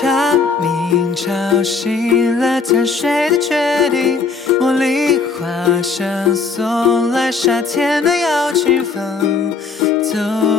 蝉鸣吵醒了贪睡的决定，茉莉花香送来夏天的邀请，风走。